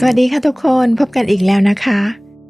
สวัสดีค่ะทุกคนพบกันอีกแล้วนะคะ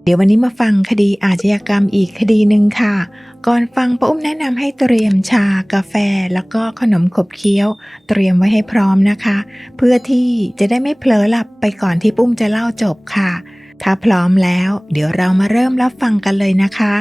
เดี๋ยววันนี้มาฟังคดีอาชญากรรมอีกคดีหนึ่งค่ะ ก่อนฟังป้าอุ้มแนะนำให้เตรียมชากาแฟ แล้วก็ขนมขบเคี้ยว เตรียมไว้ให้พร้อมนะคะ เพื่อที่จะได้ไม่เผลอหลับไปก่อนที่ปุ้มจะเล่าจบค่ะ ถ้าพร้อมแล้ว เดี๋ยวเรามาเริ่มรับฟังกันเลยนะคะ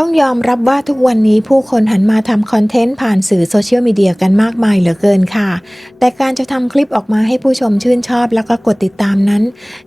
ต้องยอมรับว่าทุกวันนี้ผู้คนหันมาทำคอนเทนต์ผ่านสื่อโซเชียลมีเดียกันมากมายเหลือเกินค่ะ แต่การจะทำคลิปออกมาให้ผู้ชมชื่นชอบแล้วก็กดติดตามนั้น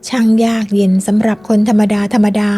ช่างยากเย็นสำหรับคนธรรมดาธรรมดา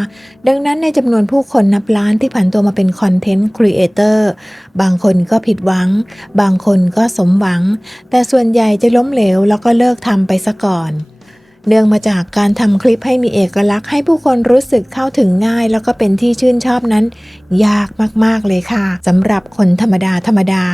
ดังนั้นในจำนวนผู้คนนับล้านที่ผันตัวมาเป็นคอนเทนต์ครีเอเตอร์บางคนก็ผิดหวัง บางคนก็สมหวัง แต่ส่วนใหญ่จะล้มเหลวแล้วก็เลิกทำไปซะก่อน เนื่องมาจากการทำคลิปให้มีเอกลักษณ์ให้ผู้คนรู้สึกเข้าถึงง่าย แล้วก็เป็นที่ชื่นชอบนั้น ยากมากๆเลยค่ะสำหรับคนธรรมดาธรรมดา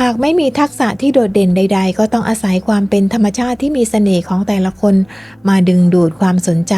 หากไม่มีทักษะที่โดดเด่นใด ๆ ก็ต้องอาศัยความเป็นธรรมชาติที่มีเสน่ห์ของแต่ละคน มาดึงดูดความสนใจ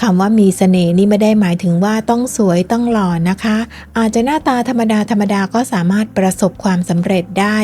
คำว่ามีเสน่ห์นี่ไม่ได้หมายถึงว่าต้องสวยต้องหล่อนะคะ อาจจะหน้าตาธรรมดาธรรมดาก็สามารถประสบความสำเร็จได้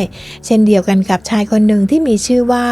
เช่นเดียวกันกับชายคนหนึ่งที่มีชื่อว่า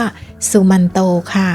สุมันโตค่ะ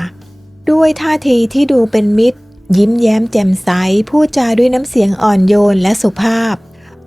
ด้วยท่าทีที่ดูเป็นมิตร ยิ้มแย้มแจ่มใสพูดจาด้วยน้ำเสียงอ่อนโยนและสุภาพ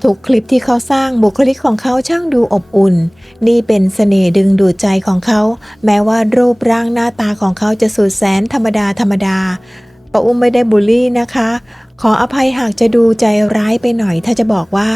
ทุกคลิปที่เขาสร้างบุคลิกของเขาช่างดูอบอุ่น นี่เป็นเสน่ห์ดึงดูดใจของเขา แม้ว่ารูปร่างหน้าตาของเขาจะสุดแสนธรรมดาธรรมดาปะอุ้มไม่ได้บูลลี่นะคะ ขออภัยหากจะดูใจร้ายไปหน่อย ถ้าจะบอกว่า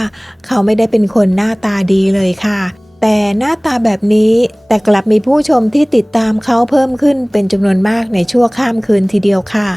เขาไม่ได้เป็นคนหน้าตาดีเลยค่ะ แต่หน้าตาแบบนี้แต่กลับมีผู้ชมที่ติดตามเขาเพิ่มขึ้นเป็นจำนวนมากในชั่วข้ามคืนทีเดียวค่ะ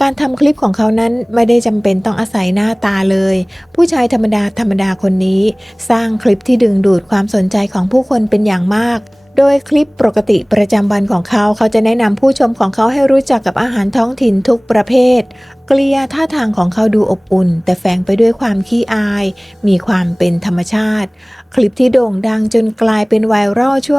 การทำคลิปของเขานั้นไม่ได้จำเป็นต้องอาศัยหน้าตาเลย ผู้ชายธรรมดาธรรมดาคนนี้ สร้างคลิปที่ดึงดูดความสนใจของผู้คนเป็นอย่างมาก โดยคลิปปกติประจำวันของเขา เขาจะแนะนำผู้ชมของเขาให้รู้จักกับอาหารท้องถิ่นทุกประเภท เกริยท่าทางของเขาดูอบอุ่น แต่แฝงไปด้วยความขี้อาย มีความเป็นธรรมชาติ คลิปที่โด่งดังจนกลายเป็นไวรัลชั่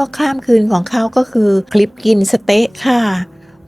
วข้ามคืนของเขาก็คือ คลิปกินสเต๊ะค่ะ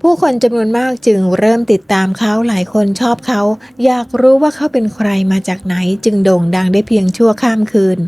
ผู้คนจำนวนมากจึงเริ่มติดตามเขาหลายคนชอบเขา อยากรู้ว่าเขาเป็นใครมาจากไหน จึงโด่งดังได้เพียงชั่วข้ามคืน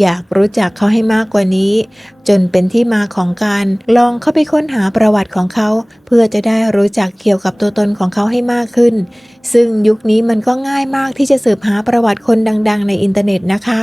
อยากรู้จักเขาให้มากกว่านี้ จนเป็นที่มาของการลองเข้าไปค้นหาประวัติของเขา เพื่อจะได้รู้จักเกี่ยวกับตัวตนของเขาให้มากขึ้น ซึ่งยุคนี้มันก็ง่ายมากที่จะสืบหาประวัติคนดัง ๆ ในอินเทอร์เน็ตนะคะ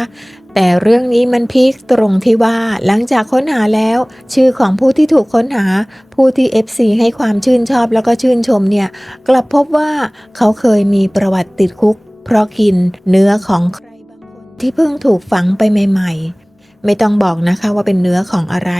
แต่เรื่องนี้มันพีคตรงที่ว่าหลังจากค้นหาแล้ว ชื่อของผู้ที่ถูกค้นหา ผู้ที่ FC ให้ความชื่นชอบแล้วก็ชื่นชมเนี่ยกลับพบว่าเขาเคยมีประวัติติดคุก เพราะกินเนื้อของ ที่เพิ่งถูกฝังไปใหม่ ๆ ไม่ต้องบอกนะคะว่าเป็นเนื้อของอะไร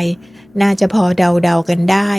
น่าจะพอเดาๆกันได้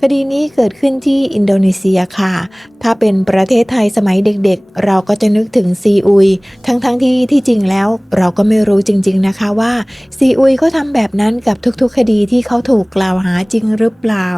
คดีนี้เกิดขึ้นที่อินโดนีเซียค่ะ ถ้าเป็นประเทศไทยสมัยเด็กๆ เราก็จะนึกถึงซีอุย ทั้งๆที่ที่จริงแล้วเราก็ไม่รู้จริงๆนะคะว่าซีอุยเขาทำแบบนั้นกับทุกๆ คดีที่เขาถูกกล่าวหาจริงหรือเปล่า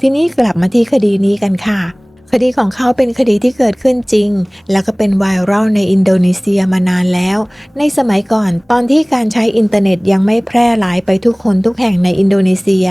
ทีนี้กลับมาที่คดีนี้กันค่ะ คดีของเขาเป็นคดีที่เกิดขึ้นจริง แล้วก็เป็นไวรัลในอินโดนีเซียมานานแล้ว ในสมัยก่อนตอนที่การใช้อินเทอร์เน็ตยังไม่แพร่หลายไปทุกคนทุกแห่งในอินโดนีเซีย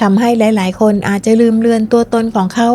ทำให้หลาย ๆ คนอาจจะลืมเลือนตัวตนของเขา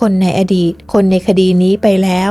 คนในอดีต คนในคดีนี้ไปแล้ว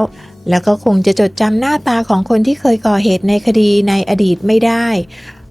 แล้วก็คงจะจดจำหน้าตาของคนที่เคยก่อเหตุในคดีในอดีตไม่ได้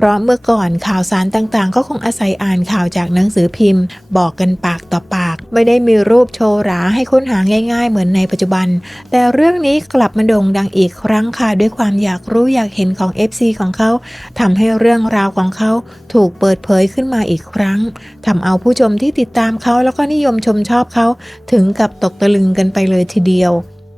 เพราะเมื่อก่อนข่าวสารต่างๆ ก็คงอาศัยอ่านข่าวจากหนังสือพิมพ์ บอกกันปากต่อปาก ไม่ได้มีรูปโชว์หราให้ค้นหาง่าย ๆ เหมือนในปัจจุบัน แต่เรื่องนี้กลับมาโด่งดังอีกครั้งค่ะด้วยความอยากรู้อยากเห็นของ FC ของเขาทำให้เรื่องราวของเขาถูกเปิดเผยขึ้นมาอีกครั้งทำเอาผู้ชมที่ติดตามเขาแล้วก็นิยมชมชอบเขาถึงกับตกตะลึงกันไปเลยทีเดียว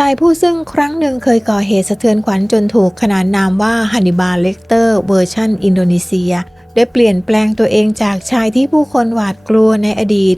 ชายผู้ซึ่งครั้งหนึ่งเคยก่อเหตุสะเทือนขวัญจนถูกขนานนามว่าฮันนิบาลเลกเตอร์เวอร์ชันอินโดนีเซีย ได้เปลี่ยนแปลงตัวเองจากชายที่ผู้คนหวาดกลัวในอดีต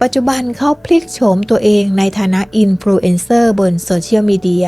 ปัจจุบันเขาพลิกโฉมตัวเองในฐานะอินฟลูเอนเซอร์บนโซเชียลมีเดีย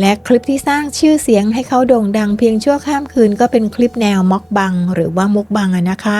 และคลิปที่สร้างชื่อเสียงให้เขาโด่งดังเพียงชั่วข้ามคืนก็เป็นคลิปแนวม็อกบัง หรือว่ามุกบังนะคะ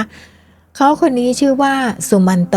เขาคนนี้ชื่อว่าสุมันโต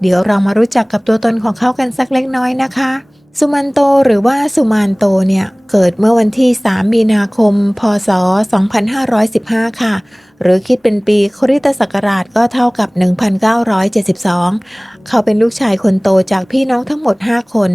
เดี๋ยวเรามารู้จักกับตัวตนของเขากันสักเล็กน้อยนะคะ สุมันโตหรือว่าสุมานโตเนี่ย เกิดเมื่อวันที่ 3 มีนาคม พศ 2515 ค่ะหรือคิดเป็นปีคริสตศักราชก็เท่ากับ 1972 เขาเป็นลูกชายคนโตจากพี่น้องทั้งหมด 5 คน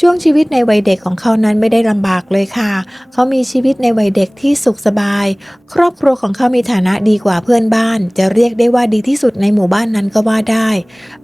ช่วงชีวิตในวัยเด็กของเขานั้นไม่ได้ลำบากเลยค่ะ เขามีชีวิตในวัยเด็กที่สุขสบาย ครอบครัวของเขามีฐานะดีกว่าเพื่อนบ้าน จะเรียกได้ว่าดีที่สุดในหมู่บ้านนั้นก็ว่าได้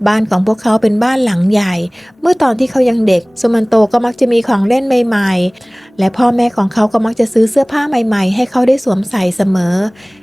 บ้านของพวกเขาเป็นบ้านหลังใหญ่ เมื่อตอนที่เขายังเด็กสมันโตก็มักจะมีของเล่นใหม่ๆ และพ่อแม่ของเขาก็มักจะซื้อเสื้อผ้าใหม่ๆ ให้เขาได้สวมใส่เสมอ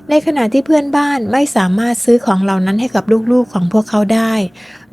ในขณะที่เพื่อนบ้านไม่สามารถซื้อของเหล่านั้นให้กับลูกๆของพวกเขาได้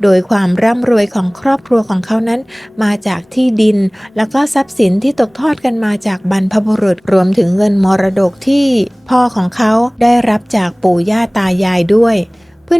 โดยความร่ำรวยของครอบครัวของเขานั้น มาจากที่ดิน แล้วก็ทรัพย์สินที่ตกทอดกันมาจากบรรพบุรุษรวมถึงเงินมรดกที่พ่อของเขาได้รับจากปู่ย่าตายายด้วย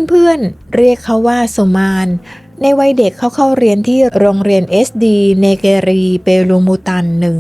เพื่อนๆเรียกเขาว่าสุมานในวัยเด็กเขาเข้าเรียนที่โรงเรียน SD เนเกรี เปรูมูตันหนึ่ง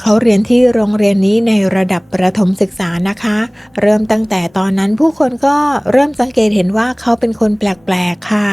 เขาเรียนที่โรงเรียนนี้ในระดับประถมศึกษานะคะ เริ่มตั้งแต่ตอนนั้นผู้คนก็เริ่มสังเกตเห็นว่าเขาเป็นคนแปลกๆค่ะ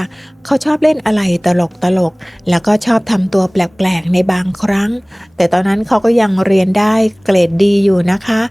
เขาชอบเล่นอะไรตลกตลกๆแล้วก็ชอบทำตัวแปลกๆในบางครั้ง แต่ตอนนั้นเขาก็ยังเรียนได้เกรดดีอยู่นะคะ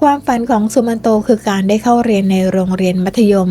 ความฝันของสุมันโตคือการได้เข้าเรียนในโรงเรียนมัธยม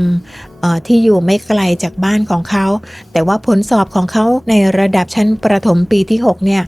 ที่อยู่ไม่ไกลจากบ้านของเขา แต่ว่าผลสอบของเขาในระดับชั้นประถมปีที่ 6 เนี่ย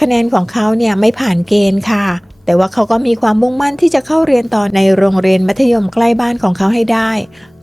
คะแนนของเขาเนี่ยไม่ผ่านเกณฑ์ค่ะ แต่ว่าเขาก็มีความมุ่งมั่นที่จะเข้าเรียนต่อในโรงเรียนมัธยมใกล้บ้านของเขาให้ได้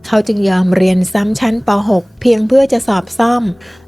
เขาจึงยอมเรียนซ้ำชั้นป .6 เพียงเพื่อจะสอบซ่อม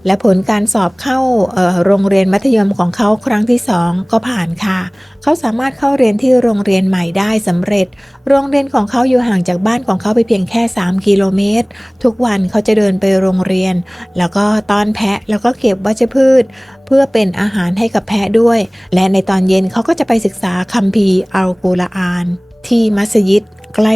และผลการสอบเข้าออโรงเรียนมัธยมของเขาครั้งที่2ก็ผ่านค่ะ เขาสามารถเข้าเรียนที่โรงเรียนใหม่ได้สำเร็จ โรงเรียนของเขาอยู่ห่างจากบ้านของเขาไปเพียงแค่ 3 กิโลเมตร ทุกวันเขาจะเดินไปโรงเรียน แล้วก็ต้อนแพะแล้วก็เก็บวัชพืช เพื่อเป็นอาหารให้กับแพะด้วย และในตอนเย็นเขาก็จะไปศึกษาคัมภีร์อัลกุรอานที่มัสยิด ใกล้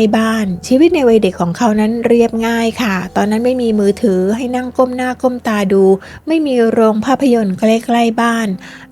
บ้าน ชีวิตในวัยเด็กของเขานั้นเรียบง่ายค่ะ ตอนนั้นไม่มีมือถือให้นั่งก้มหน้าก้มตาดู ไม่มีโรงภาพยนตร์ใกล้ๆบ้าน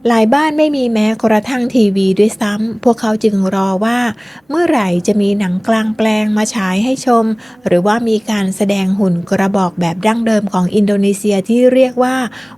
หลายบ้านไม่มีแม้กระทั่งทีวีด้วยซ้ำพวกเขาจึงรอว่า เมื่อไหร่จะมีหนังกลางแปลงมาฉายให้ชม หรือว่ามีการแสดงหุ่นกระบอกแบบดั้งเดิมของอินโดนีเซียที่เรียกว่า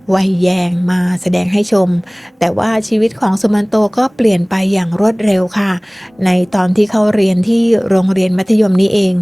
ไวยแยงมาแสดงให้ชม แต่ว่าชีวิตของสุมันโตก็เปลี่ยนไปอย่างรวดเร็วค่ะ ในตอนที่เขาเรียนที่โรงเรียนมัธยมนี้เอง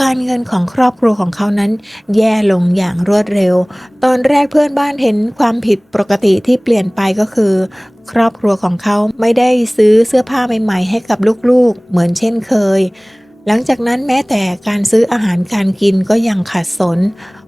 การเงินของครอบครัวของเขานั้น แย่ลงอย่างรวดเร็ว ตอนแรกเพื่อนบ้านเห็นความผิดปกติที่เปลี่ยนไปก็คือ ครอบครัวของเขาไม่ได้ซื้อเสื้อผ้าใหม่ๆ ให้กับลูกๆ เหมือนเช่นเคย หลังจากนั้นแม้แต่การซื้ออาหารการกินก็ยังขัดสน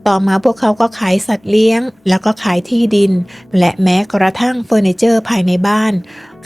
ต่อมาพวกเขาก็ขายสัตว์เลี้ยง แล้วก็ขายที่ดิน และแม้กระทั่งเฟอร์นิเจอร์ภายในบ้าน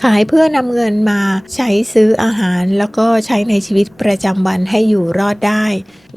ขายเพื่อนำเงินมาใช้ซื้ออาหารแล้วก็ใช้ในชีวิตประจำวันให้อยู่รอดได้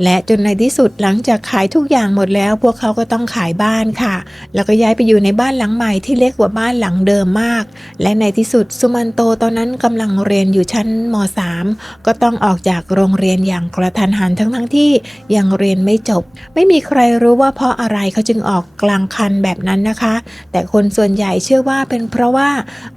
และจนในที่สุดหลังจากขายทุกอย่างหมดแล้ว พวกเขาก็ต้องขายบ้านค่ะ แล้วก็ย้ายไปอยู่ในบ้านหลังใหม่ที่เล็กกว่าบ้านหลังเดิมมาก และในที่สุดสุมันโตตอนนั้นกำลังเรียนอยู่ชั้นม .3 ก็ต้องออกจากโรงเรียนอย่างกระทันหันทั้งๆทที่ยังเรียนไม่จบ ไม่มีใครรู้ว่าเพราะอะไรเขาจึงออกกลางคันแบบนั้นนะคะ แต่คนส่วนใหญ่เชื่อว่าเป็นเพราะว่า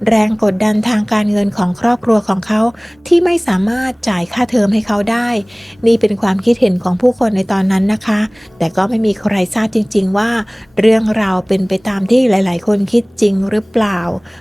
แรงกดดันทางการเงินของครอบครัวของเขาที่ไม่สามารถจ่ายค่าเทอมให้เขาได้ นี่เป็นความคิดเห็นของผู้คนในตอนนั้นนะคะ แต่ก็ไม่มีใครทราบจริง ๆ ว่า เรื่องราวเป็นไปตามที่หลาย ๆ คนคิดจริงหรือเปล่า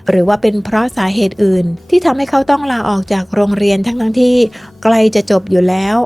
หรือว่าเป็นเพราะสาเหตุอื่น ที่ทำให้เขาต้องลาออกจากโรงเรียนทั้งๆที่ใกล้จะจบอยู่แล้ว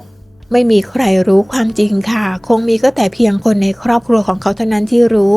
ไม่มีใครรู้ความจริงค่ะ คงมีก็แต่เพียงคนในครอบครัวของเขาเท่านั้นที่รู้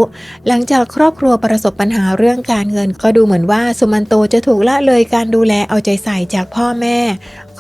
หลังจากครอบครัวประสบปัญหาเรื่องการเงิน ก็ดูเหมือนว่าสุมันโตจะถูกละเลยการดูแลเอาใจใส่จากพ่อแม่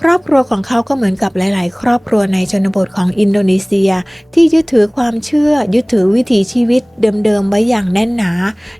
ครอบครัวของเขาก็เหมือนกับหลาย ๆ ครอบครัวในชนบทของอินโดนีเซีย ที่ยึดถือความเชื่อยึดถือวิถีชีวิตเดิม ๆ ไว้อย่างแน่นหนา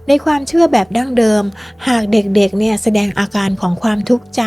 ในความเชื่อแบบดั้งเดิม หากเด็ก ๆ เนี่ยแสดงอาการของความทุกข์ใจ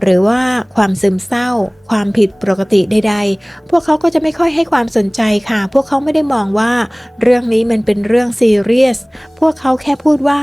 หรือว่าความซึมเศร้า ความผิดปกติใด ๆ พวกเขาก็จะไม่ค่อยให้ความสนใจค่ะ พวกเขาไม่ได้มองว่า เรื่องนี้มันเป็นเรื่องซีเรียสพวกเขาแค่พูดว่า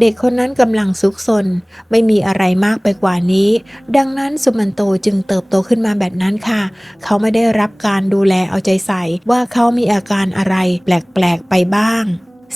เด็กคนนั้นกำลังซุกซนไม่มีอะไรมากไปกว่านี้ ดังนั้นสุมันโตจึึงเติบโตขึ้นมาแบบนั้นค่ะ เขาไม่ได้รับการดูแลเอาใจใส่ว่าเขามีอาการอะไรแปลกๆไปบ้าง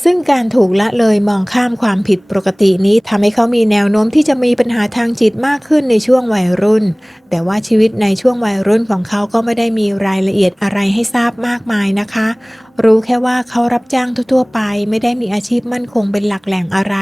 ซึ่งการถูกละเลยมองข้ามความผิดปกตินี้ทำให้เขามีแนวโน้มที่จะมีปัญหาทางจิตมากขึ้นในช่วงวัยรุ่น แต่ว่าชีวิตในช่วงวัยรุ่นของเขาก็ไม่ได้มีรายละเอียดอะไรให้ทราบมากมายนะคะ รู้แค่ว่าเขารับจ้างทั่วๆไป ไม่ได้มีอาชีพมั่นคงเป็นหลักแหล่งอะไร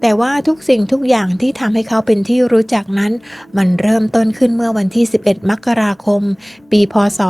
แต่ว่าทุกสิ่งทุกอย่างที่ทำให้เขาเป็นที่รู้จักนั้น มันเริ่มต้นขึ้นเมื่อวันที่ 11 มกราคม ปีพศ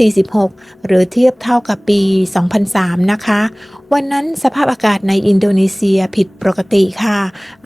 2546 หรือเทียบเท่ากับปี 2003 นะคะ วันนั้นสภาพอากาศในอินโดนีเซียผิดปกติค่ะ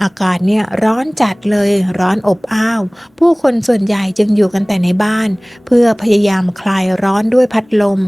อากาศเนี่ยร้อนจัดเลย ร้อนอบอ้าว ผู้คนส่วนใหญ่จึงอยู่กันแต่ในบ้าน เพื่อพยายามคลายร้อนด้วยพัดลม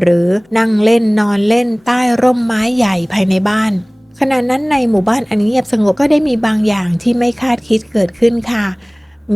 หรือนั่งเล่นนอนเล่นใต้ร่มไม้ใหญ่ภายในบ้านขณะนั้นในหมู่บ้านอันเงียบสงบก็ได้มีบางอย่างที่ไม่คาดคิดเกิดขึ้นค่ะ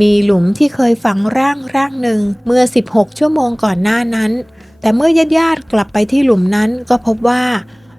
มีหลุมที่เคยฝังร่างร่างหนึ่งเมื่อ 16 ชั่วโมงก่อนหน้านั้น แต่เมื่อญาติญาติๆกลับไปที่หลุมนั้นก็พบว่า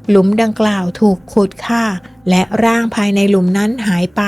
หลุมดังกล่าวถูกขุดค่ะ และร่างภายในหลุมนั้นหายไป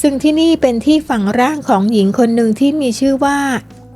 ซึ่งที่นี่เป็นที่ฝังร่างของหญิงคนหนึ่งที่มีชื่อว่า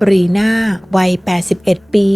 รีนาวัย 81 ปี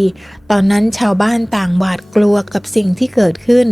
ตอนนั้นชาวบ้านต่างหวาดกลัวกับสิ่งที่เกิดขึ้น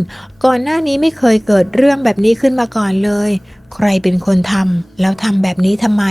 ก่อนหน้านี้ไม่เคยเกิดเรื่องแบบนี้ขึ้นมาก่อนเลย ใครเป็นคนทำแล้วทำแบบนี้ทำไม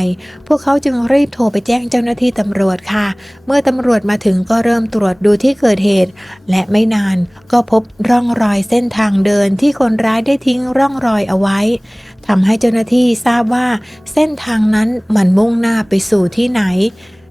พวกเขาจึงรีบโทรไปแจ้งเจ้าหน้าที่ตำรวจค่ะ เมื่อตำรวจมาถึงก็เริ่มตรวจดูที่เกิดเหตุ และไม่นานก็พบร่องรอยเส้นทางเดินที่คนร้ายได้ทิ้งร่องรอยเอาไว้ทำให้เจ้าหน้าที่ทราบว่าเส้นทางนั้นมันมุ่งหน้าไปสู่ที่ไหน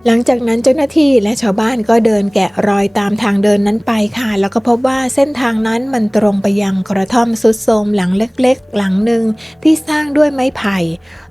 หลังจากนั้นเจ้าหน้าที่และชาวบ้านก็เดินแกะรอยตามทางเดินนั้นไปค่ะ แล้วก็พบว่าเส้นทางนั้นมันตรงไปยังกระท่อมสุดโทมหลังเล็กๆ หลังหนึ่งที่สร้างด้วยไม้ไผ่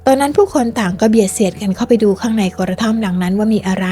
ตอนนั้นผู้คนต่างก็เบียดเสียดกันเข้าไปดูข้างในกระท่อมหลังนั้นว่ามีอะไร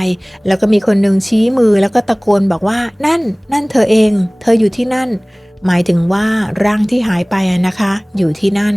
แล้วก็มีคนหนึ่งชี้มือแล้วก็ตะโกนบอกว่า นั่น นั่นเธอเอง เธออยู่ที่นั่นหมายถึงว่าร่างที่หายไปนะคะ อยู่ที่นั่น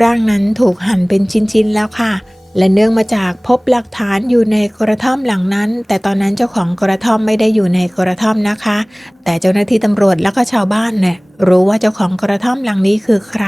ร่างนั้นถูกหั่นเป็นชิ้นๆแล้วค่ะ และเนื่องมาจากพบหลักฐานอยู่ในกระท่อมหลังนั้น แต่ตอนนั้นเจ้าของกระท่อมไม่ได้อยู่ในกระท่อมนะคะ แต่เจ้าหน้าที่ตำรวจแล้วก็ชาวบ้านเนี่ย รู้ว่าเจ้าของกระท่อมหลังนี้คือใคร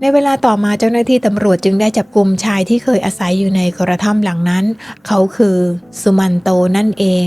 ในเวลาต่อมาเจ้าหน้าที่ตำรวจจึงได้จับกลุ่มชายที่เคยอาศัยอยู่ในกระท่อมหลังนั้น เขาคือสุมันโตนั่นเอง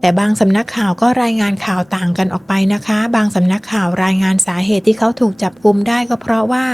แต่บางสำนักข่าวก็รายงานข่าวต่างกันออกไปนะคะ บางสำนักข่าวรายงานสาเหตุที่เขาถูกจับกลุ่มได้ก็เพราะว่า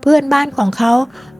เพื่อนบ้านของเขา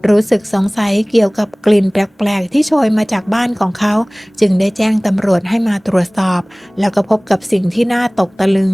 รู้สึกสงสัยเกี่ยวกับกลิ่นแปลกๆ ที่โชยมาจากบ้านของเขา จึงได้แจ้งตำรวจให้มาตรวจสอบ แล้วก็พบกับสิ่งที่น่าตกตะลึง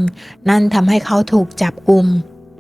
นั่นทำให้เขาถูกจับกลุ่ม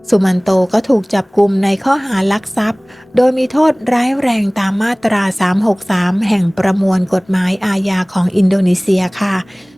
สุมันโตก็ถูกจับกลุ่มในข้อหาลักทรัพย์ โดยมีโทษร้ายแรงตามมาตรา 363 แห่งประมวลกฎหมายอาญาของอินโดนีเซียค่ะ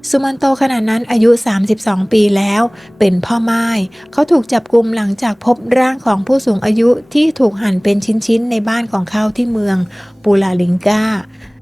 สุมันโตขณะนั้นอายุ 32 ปีแล้ว เป็นพ่อไม้เขาถูกจับกลุ่มหลังจากพบร่างของผู้สูงอายุที่ถูกหั่นเป็นชิ้นๆ ในบ้านของเขาที่เมืองปูลาลิงกา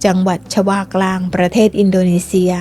จังหวัดชวากลางประเทศอินโดนีเซีย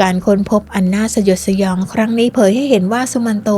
การค้นพบอันน่าสยดสยองครั้งนี้เผยให้เห็นว่าสุมันโต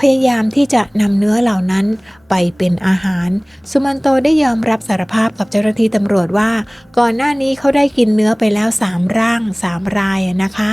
พยายามที่จะนำเนื้อเหล่านั้นไปเป็นอาหาร สุมันโตได้ยอมรับสารภาพกับเจ้าหน้าที่ตำรวจว่า ก่อนหน้านี้เขาได้กินเนื้อไปแล้ว 3 ร่าง 3 รายนะคะ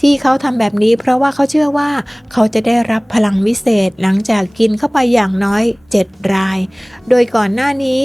ที่เขาทำแบบนี้เพราะว่าเขาเชื่อว่าเขาจะได้รับพลังวิเศษหลังจากกินเข้าไปอย่างน้อย 7 ราย โดยก่อนหน้านี้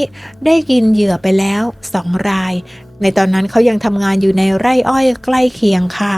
ได้กินเหยื่อไปแล้ว 2 ราย ในตอนนั้นเขายังทำงานอยู่ในไร่อ้อยใกล้เคียงค่ะ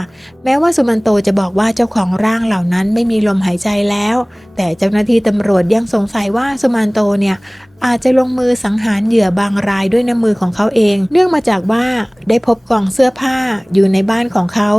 แม้ว่าสุมันโตจะบอกว่าเจ้าของร่างเหล่านั้นไม่มีลมหายใจแล้ว แต่เจ้าหน้าที่ตำรวจยังสงสัยว่าสุมันโตเนี่ยอาจจะลงมือสังหารเหยื่อบางรายด้วยน้ำมือของเขาเอง เนื่องมาจากว่าได้พบกล่องเสื้อผ้าอยู่ในบ้านของเขา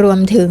รวมถึง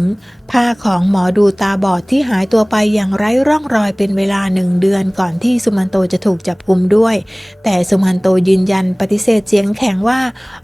ผ้าของหมอดูตาบอดที่หายตัวไปอย่างไร้ร่องรอยเป็นเวลาหนึ่งเดือนก่อนที่สุมันโตจะถูกจับกุมด้วย แต่สุมันโตยืนยันปฏิเสธเสียงแข็งว่า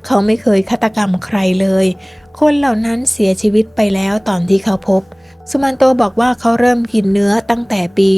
เขาไม่เคยฆาตกรรมใครเลย คนเหล่านั้นเสียชีวิตไปแล้วตอนที่เขาพบ สุมันโตบอกว่าเขาเริ่มกินเนื้อตั้งแต่ปี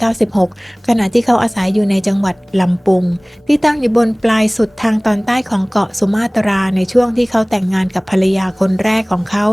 1996 ขณะที่เขาอาศัยอยู่ในจังหวัดลำปุง ที่ตั้งอยู่บนปลายสุดทางตอนใต้ของเกาะสุมาตราในช่วงที่เขาแต่งงานกับภรรยาคนแรกของเขา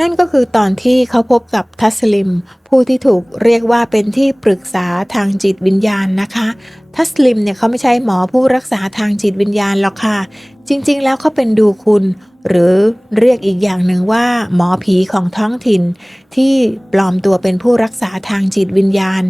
นั่นก็คือตอนที่เขาพบกับทัสลิม ผู้ที่ถูกเรียกว่าเป็นที่ปรึกษาทางจิตวิญญาณนะคะทัสลิมเนี่ยเขาไม่ใช่หมอผู้รักษาทางจิตวิญญาณหรอกค่ะ จริง ๆ แล้วเขาเป็นดูคุณ หรือเรียกอีกอย่างหนึ่งว่า หมอผีของท้องถิ่น ที่ปลอมตัวเป็นผู้รักษาทางจิตวิญญาณ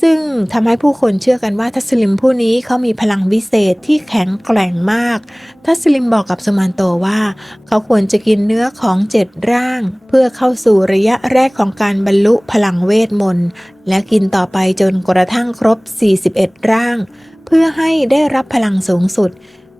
ซึ่งทำให้ผู้คนเชื่อกันว่าทัสลิมผู้นี้เขามีพลังวิเศษที่แข็งแกร่งมาก ทัสลิมบอกกับสมานโตว่า เขาควรจะกินเนื้อของเจ็ดร่าง เพื่อเข้าสู่ระยะแรกของการบรรลุพลังเวทมนต์และกินต่อไปจนกระทั่งครบ 41 ร่าง เพื่อให้ได้รับพลังสูงสุด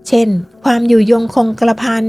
เช่น ความอยู่ยงคงกระพัน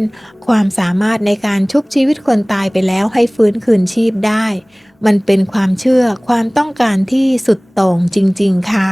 ความสามารถในการชุบชีวิตคนตายไปแล้วให้ฟื้นคืนชีพได้ มันเป็นความเชื่อความต้องการที่สุดโต่งจริง ๆ ค่ะ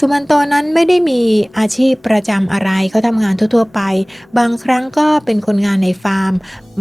สุมันโตนั้นไม่ได้มีอาชีพประจำอะไรเขาทำงานทั่วๆไป บางครั้งก็เป็นคนงานในฟาร์ม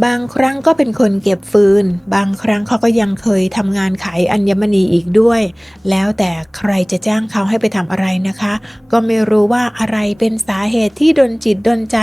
บางครั้งก็เป็นคนเก็บฟืน บางครั้งเขาก็ยังเคยทำงานขายอัญมณีอีกด้วย แล้วแต่ใครจะจ้างเขาให้ไปทำอะไรนะคะ ก็ไม่รู้ว่าอะไรเป็นสาเหตุที่ดนจิตดนใจ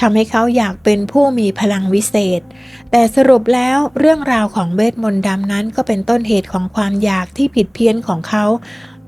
ทำให้เขาอยากเป็นผู้มีพลังวิเศษ แต่สรุปแล้วเรื่องราวของเวทมนต์ดำนั้นก็เป็นต้นเหตุของความอยากที่ผิดเพี้ยนของเขา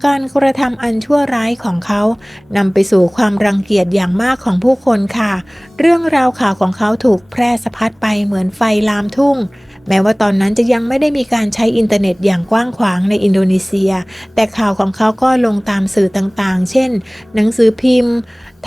การกระทำอันชั่วร้ายของเขานำไปสู่ความรังเกียจอย่างมากของผู้คนค่ะ เรื่องราวข่าวของเขาถูกแพร่สะพัดไปเหมือนไฟลามทุ่ง แม้ว่าตอนนั้นจะยังไม่ได้มีการใช้อินเทอร์เน็ตอย่างกว้างขวางในอินโดนีเซีย แต่ข่าวของเขาก็ลงตามสื่อต่างๆ เช่น หนังสือพิมพ์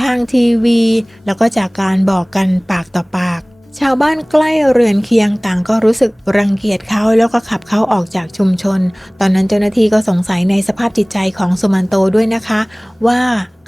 ทางทีวี แล้วก็จากการบอกกันปากต่อปาก ชาวบ้านใกล้เรือนเคียงต่างก็รู้สึกรังเกียจเขาแล้วก็ขับเขาออกจากชุมชน ตอนนั้นเจ้าหน้าที่ก็สงสัยในสภาพจิตใจของสุมันโตด้วยนะคะ ว่า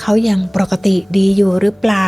เขายังปกติดีอยู่หรือเปล่า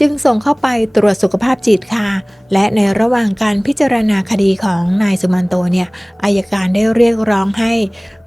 จึงส่งเข้าไปตรวจสุขภาพจิตค่ะ และในระหว่างการพิจารณาคดีของนายสุมันโตเนี่ยอายการได้เรียกร้องให้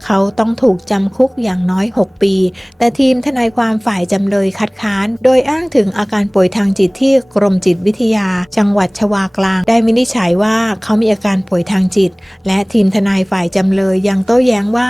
เขาต้องถูกจำคุกอย่างน้อย 6 ปี แต่ทีมทนายความฝ่ายจำเลยคัดค้าน โดยอ้างถึงอาการป่วยทางจิตที่กรมจิตวิทยา จังหวัดชวากลาง ได้วินิจฉัยว่าเขามีอาการป่วยทางจิต และทีมทนายฝ่ายจำเลยยังโต้แย้งว่า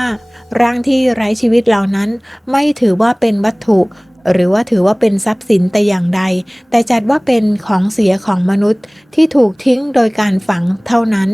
ร่างที่ไร้ชีวิตเหล่านั้นไม่ถือว่าเป็นวัตถุ หรือว่าถือว่าเป็นทรัพย์สินแต่อย่างใด แต่จัดว่าเป็นของเสียของมนุษย์ที่ถูกทิ้งโดยการฝังเท่านั้น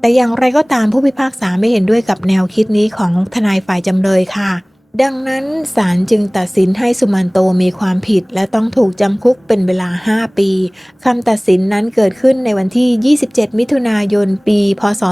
แต่อย่างไรก็ตามผู้พิพากษาไม่เห็นด้วยกับแนวคิดนี้ของทนายฝ่ายจำเลยค่ะ ดังนั้นศาลจึงตัดสินให้สุมันโตมีความผิด และต้องถูกจำคุกเป็นเวลา 5 ปีคำตัดสินนั้นเกิดขึ้นในวันที่ 27 มิถุนายน ปี พศ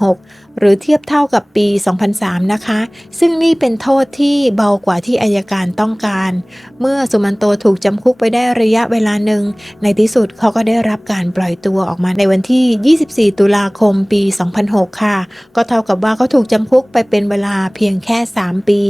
2546 หรือเทียบเท่ากับปี 2003 นะคะ ซึ่งนี่เป็นโทษที่เบากว่าที่อายการต้องการ เมื่อสุมันโตถูกจำคุกไปได้ระยะเวลาหนึ่ง ในที่สุดเขาก็ได้รับการปล่อยตัวออกมาในวันที่ 24 ตุลาคมปี 2006 ค่ะ ก็เท่ากับว่าเขาถูกจำคุกไปเป็นเวลาเพียงแค่ 3 ปี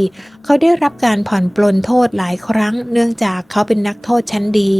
เขาได้รับการผ่อนปลนโทษหลายครั้ง เนื่องจากเขาเป็นนักโทษชั้นดี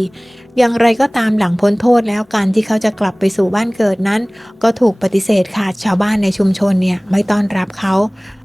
อย่างไรก็ตามหลังพ้นโทษแล้วการที่เขาจะกลับไปสู่บ้านเกิดนั้น ก็ถูกปฏิเสธค่ะชาวบ้านในชุมชนเนี่ยไม่ต้อนรับเขา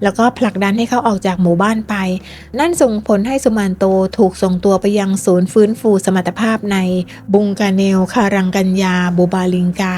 แล้วก็ผลักดันให้เขาออกจากหมู่บ้านไป นั่นส่งผลให้สุมานโตถูกส่งตัวไปยังศูนย์ฟื้นฟูสมรรถภาพในบุงกาเนลคารังกัญญาบูบาลิงกา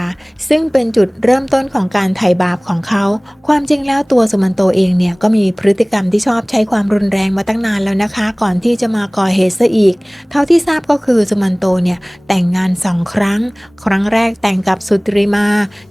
ซึ่งเป็นจุดเริ่มต้นของการไถ่บาปของเขา ความจริงแล้วตัวสุมันโตเองเนี่ยก็มีพฤติกรรมที่ชอบใช้ความรุนแรงมาตั้งนานแล้วนะคะ ก่อนที่จะมาก่อเหตุซะอีก เท่าที่ทราบก็คือสุมันโตเนี่ยแต่งงานสองครั้ง ครั้งแรกแต่งกับสุตริมา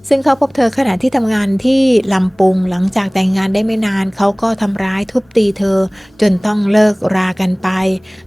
ซึ่งเขาพบเธอขณะที่ทำงานที่ลำปุงหลังจากแต่งงานได้ไม่นานเขาก็ทำร้ายทุบตีเธอ จนต้องเลิกรากันไป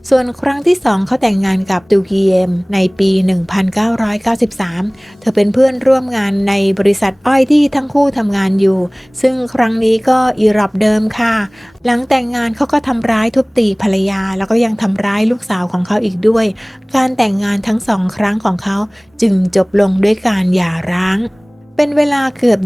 ส่วนครั้งที่สองเขาแต่งงานกับตูกีเอมในปี 1993 เธอเป็นเพื่อนร่วมงานในบริษัทอ้อยที่ทั้งคู่ทำงานอยู่ ซึ่งครั้งนี้ก็อีรับเดิมค่ะ หลังแต่งงานเขาก็ทำร้ายทุบตีภรรยา แล้วก็ยังทำร้ายลูกสาวของเขาอีกด้วย การแต่งงานทั้งสองครั้งของเขาจึงจบลงด้วยการหย่าร้าง เป็นเวลาเกือบ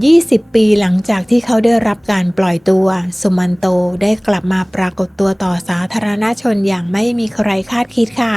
20 ปีหลังจากที่เขาได้รับการปล่อยตัว สุมันโตได้กลับมาปรากฏตัวต่อสาธารณชนอย่างไม่มีใครคาดคิดค่ะ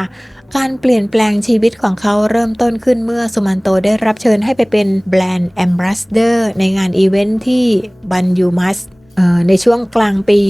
การเปลี่ยนแปลงชีวิตของเขาเริ่มต้นขึ้นเมื่อสุมันโตได้รับเชิญให้ไปเป็นแบรนด์แอมบรัสเดอร์ในงานอีเวนท์ที่บันยูมัส ในช่วงกลางปี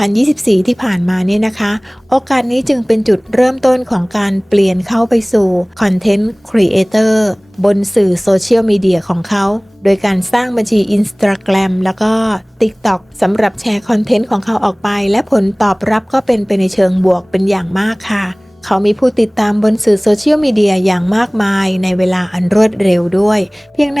2024 ที่ผ่านมาเนี่ยนะคะ โอกาสนี้จึงเป็นจุดเริ่มต้นของการเปลี่ยนเข้าไปสู่คอนเทนต์ครีเอเตอร์บนสื่อโซเชียลมีเดียของเขา โดยการสร้างบัญชี Instagram แล้วก็ TikTok สำหรับแชร์คอนเทนต์ของเขาออกไป และผลตอบรับก็เป็นไปในเชิงบวกเป็นอย่างมากค่ะ เขามีผู้ติดตามบนสื่อโซเชียลมีเดียอย่างมากมายในเวลาอันรวดเร็วด้วย เพียงใน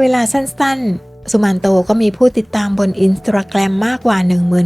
เวลาสั้นๆ สุมันโตก็มีผู้ติดตามบนอินสตาแกรมมากกว่า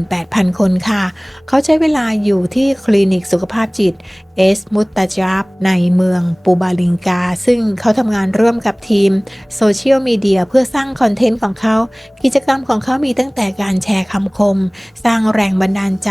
18,000 คนค่ะ เขาใช้เวลาอยู่ที่คลินิกสุขภาพจิตเอสมุตตาจาบในเมืองปูบาลิงกา ซึ่งเขาทำงานร่วมกับทีมโซเชียลมีเดียเพื่อสร้างคอนเทนต์ของเขา กิจกรรมของเขามีตั้งแต่การแชร์คำคม สร้างแรงบันดาลใจ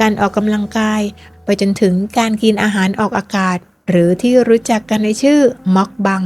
การออกกำลังกาย ไปจนถึงการกินอาหารออกอากาศ หรือที่รู้จักกันในชื่อม็อกบัง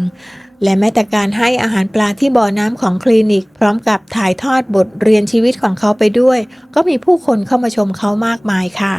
และแม้แต่การให้อาหารปลาที่บ่อน้ำของคลินิก พร้อมกับถ่ายทอดบทเรียนชีวิตของเขาไปด้วย ก็มีผู้คนเข้ามาชมเขามากมายค่ะ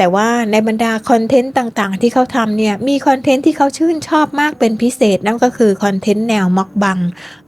แต่ว่าในบรรดาคอนเทนต์ต่างๆ ที่เขาทำเนี่ยมีคอนเทนต์ที่เขาชื่นชอบมากเป็นพิเศษนั่นก็คือคอนเทนต์แนวม็อกบัง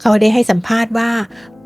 เขาได้ให้สัมภาษณ์ว่า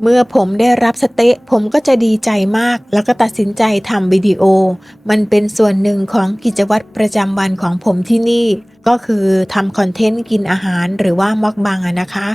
เมื่อผมได้รับสเต๊ะผมก็จะดีใจมาก แล้วก็ตัดสินใจทำวิดีโอ มันเป็นส่วนหนึ่งของกิจวัตรประจำวันของผมที่นี่ ก็คือทำคอนเทนต์กินอาหารหรือว่าม็อกบังนะคะ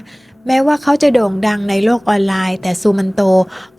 แม้ว่าเขาจะโด่งดังในโลกออนไลน์ แต่ซูมันโต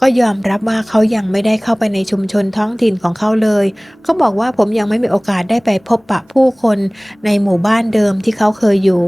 ก็ยอมรับว่าเขายังไม่ได้เข้าไปในชุมชนท้องถิ่นของเขาเลยเขาบอกว่าผมยังไม่มีโอกาสได้ไปพบปะผู้คนในหมู่บ้านเดิมที่เขาเคยอยู่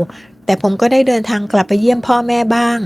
แต่ผมก็ได้เดินทางกลับไปเยี่ยมพ่อแม่บ้าง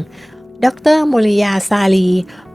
ดรมุริยาซาลี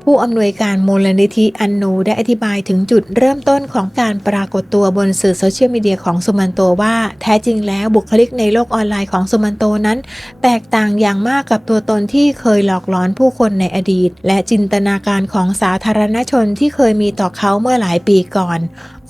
ผู้อำนวยการมูลนิธิอันนูได้อธิบายถึงจุดเริ่มต้นของการปรากฏตัวบนสื่อโซเชียลมีเดียของสุมันโตว่า แท้จริงแล้วบุคลิกในโลกออนไลน์ของสุมันโตนั้น แตกต่างอย่างมากกับตัวตนที่เคยหลอกหลอนผู้คนในอดีต และจินตนาการของสาธารณชนที่เคยมีต่อเขาเมื่อหลายปีก่อน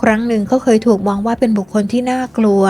ครั้งหนึ่งเขาเคยถูกมองว่าเป็นบุคคลที่น่ากลัว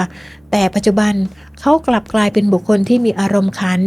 แต่ปัจจุบันเขากลับกลายเป็นบุคคลที่มีอารมณ์ขัน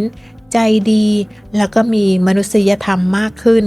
ใจดี แล้วก็มีมนุษยธรรมมากขึ้น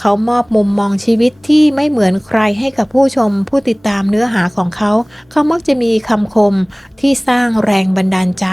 เขามอบมุมมองชีวิตที่ไม่เหมือนใครให้กับผู้ชมผู้ติดตามเนื้อหาของเขา เขามักจะมีคำคมที่สร้างแรงบันดาลใจ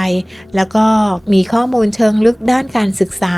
แล้วก็มีข้อมูลเชิงลึกด้านการศึกษา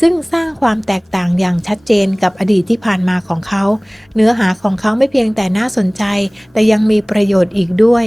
ซึ่งสร้างความแตกต่างอย่างชัดเจนกับอดีตที่ผ่านมาของเขา เนื้อหาของเขาไม่เพียงแต่น่าสนใจ แต่ยังมีประโยชน์อีกด้วย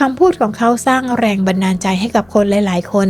คำพูดของเขาสร้างแรงบันดาลใจให้กับคนหลาย ๆ คน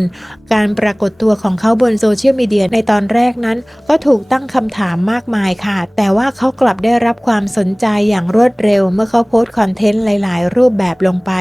การปรากฏตัวของเขาบนโซเชียลมีเดียในตอนแรกนั้น ก็ถูกตั้งคำถามมากมายค่ะ แต่ว่าเขากลับได้รับความสนใจอย่างรวดเร็ว เมื่อเขาโพสต์คอนเทนต์หลาย ๆ รูปแบบลงไป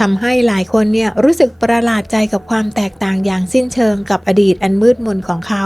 ทำให้หลายคนเนี่ยรู้สึกประหลาดใจกับความแตกต่างอย่างสิ้นเชิงกับอดีตอันมืดมนของเขา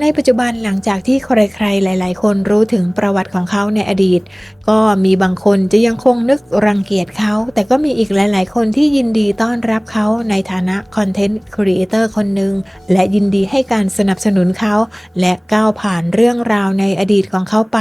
ในปัจจุบันหลังจากที่ใครๆ หลาย ๆ คนรู้ถึงประวัติของเขาในอดีต ก็มีบางคนจะยังคงนึกรังเกียจเขา แต่ก็มีอีกหลาย ๆ คนที่ยินดีต้อนรับเขาในฐานะคอนเทนต์ครีเอเตอร์คนหนึ่งและยินดีให้การสนับสนุนเขา และก้าวผ่านเรื่องราวในอดีตของเขาไป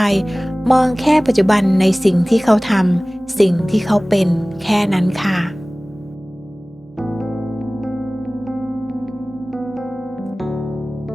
มองแค่ปัจจุบันในสิ่งที่เขาทำสิ่งที่เขาเป็นแค่นั้นค่ะ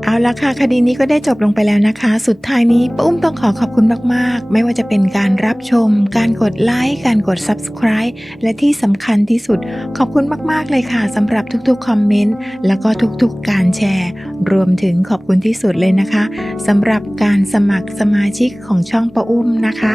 เอาละค่ะคดีนี้ก็ได้จบลงไปแล้วนะคะ สุดท้ายนี้ป้าอุ้มต้องขอขอบคุณมากๆ ไม่ว่าจะเป็นการรับชม การกดไลค์การกด subscribe และที่สำคัญที่สุด ขอบคุณมากๆเลยค่ะสำหรับทุกๆคอมเมนต์แล้วก็ทุกๆการแชร์ รวมถึงขอบคุณที่สุดเลยนะคะสำหรับการสมัครสมาชิกของช่องป้าอุ้มนะคะ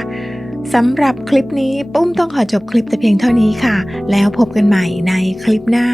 สำหรับคลิปนี้ปุ้มต้องขอจบคลิปแต่เพียงเท่านี้ค่ะ แล้วพบกันใหม่ในคลิปหน้า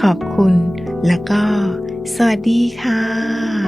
ขอบคุณ แล้วก็ สวัสดีค่ะ